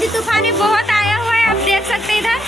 आंधी तूफ़ान बहुत आया हुआ है, आप देख सकते हैं इधर।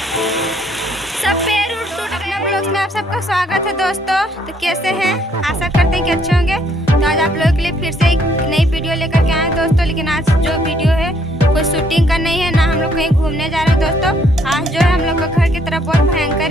सब पेड़ उड़ टूट अपना ब्लॉग में आप सबका स्वागत है दोस्तों। तो कैसे हैं? आशा करते हैं कि अच्छे होंगे। तो आज आप लोगों के लिए फिर से एक नई वीडियो लेकर के आए दोस्तों। लेकिन आज जो वीडियो है, कोई शूटिंग का नहीं है, ना हम लोग कहीं घूमने जा रहे हैं दोस्तों। आज जो है, हम लोग का घर की तरफ़ बहुत भयंकर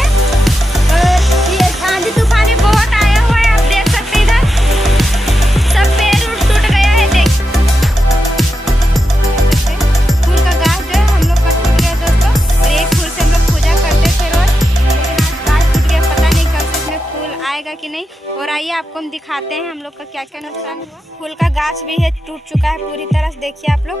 आएगा कि नहीं? और आइए, आपको हम दिखाते हैं हम लोग का क्या क्या नुकसान हुआ। फूल का गाछ भी है, टूट चुका है पूरी तरह से। देखिए आप लोग,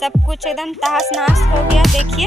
सब कुछ एकदम तहस नहस हो गया, देखिए।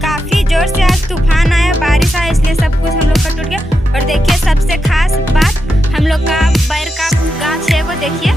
काफ़ी ज़ोर से आज तूफ़ान आया, बारिश आया, इसलिए सब कुछ हम लोग का टूट गया। और देखिए, सबसे खास बात, हम लोग का बैर का गाछ है वो, देखिए।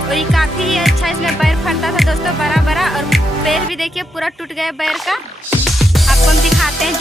और ये काफ़ी अच्छा इसमें बैर फलता था दोस्तों बड़ा बड़ा और पेड़ भी देखिए, पूरा टूट गया बैर का। आपको हम दिखाते हैं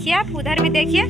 देखिए आप, उधर भी देखिए।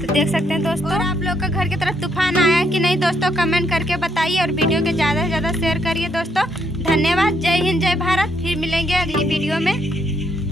तो देख सकते हैं दोस्तों। और आप लोग का घर की तरफ़ तूफ़ान आया कि नहीं दोस्तों कमेंट करके बताइए और वीडियो के ज़्यादा से ज़्यादा शेयर करिए दोस्तों। धन्यवाद, जय हिंद, जय भारत। फिर मिलेंगे अगली वीडियो में।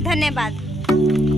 धन्यवाद।